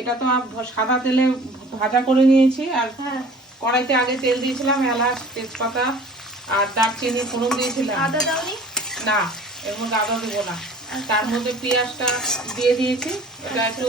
এটা তো সাদা তেলে ভাজা করে নিয়েছি আর হ্যাঁ। কড়াইতে আগে তেল দিয়েছিলাম এলাচ তেজপাতা আর দারচিনি ফোড়ন দিয়েছিলাম। আদা দাওনি? না এর মধ্যে আদা দেবো না। তার মধ্যে পেঁয়াজটা দিয়ে দিয়েছি। এটা একটু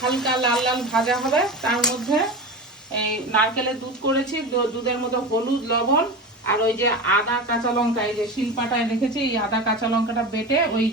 হালকা লাল লাল ভাজা হবে। তার মধ্যে এই নারকেলের দুধ করেছি। দুধের মধ্যে হলুদ লবণ আর ওই যে আদা কাঁচা লঙ্কা এই যে শিলপাটায় রেখেছি এই আদা কাঁচা লঙ্কাটা বেটে ওই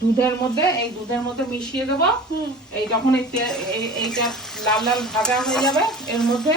দুধের মধ্যে এই দুধের মধ্যে মিশিয়ে দেবো। এই যখন এইটা লাল লাল ভাজা হয়ে যাবে এর মধ্যে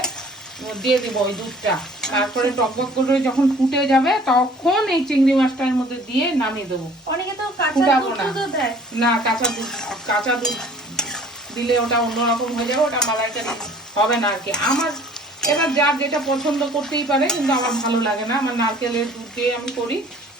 দিয়ে দেবো ওই দুধটা। তারপরে টকবক করে যখন ফুটে যাবে তখন এই চিংড়ি মাছটার মধ্যে দিয়ে নামিয়ে দেবো। অনেকে তো কাঁচা দুধ না। দেয়। না কাঁচা দুধ কাঁচা দুধ দিলে ওটা অন্যরকম হয়ে যাবে ওটা মালাইকারি হবে না আর কি। আমার এবার যার যেটা পছন্দ করতেই পারে কিন্তু আমার ভালো লাগে না। আমার নারকেলের দুধ দিয়ে আমি করি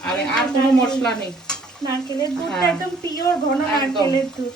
আর আর কোনো মশলা নেই। নারকেলের দুধটা হ্যাঁ। একদম পিওর ঘন নারকেলের দুধ।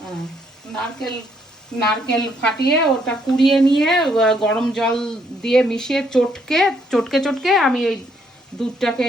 হ্যাঁ, নারকেল নারকেল ফাটিয়ে ওটা কুড়িয়ে নিয়ে গরম জল দিয়ে মিশিয়ে চটকে চটকে চটকে আমি এই দুধটাকে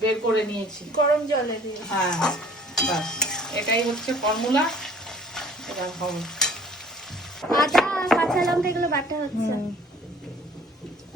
বের করে নিয়েছি। গরম জলে দিয়ে। হ্যাঁ বাস। এটাই হচ্ছে ফর্মুলা এটা হবে। আদা কাঁচা লঙ্কা এগুলো বাটা হচ্ছে মশলা বাটাটা নারকেলের দুধে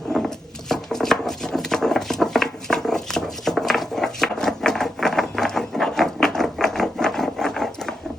গেল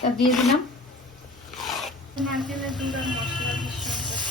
তা দিয়ে দিলাম। নারকেলের দুধ আর মশলা মিশ্রণ করে।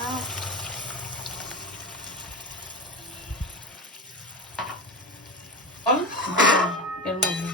আহ, জল এর মধ্যে।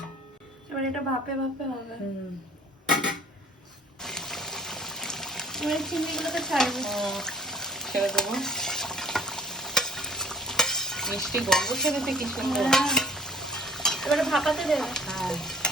এবার এটা ভাপে ভাপে হবে। হুম। চিংড়িগুলোকে ছাড়বে। ছেড়ে দেবো। মিষ্টি গন্ধ ছেড়েছে কি সুন্দর। হ্যাঁ। এবারে ভাপাতে দেবে। হ্যাঁ।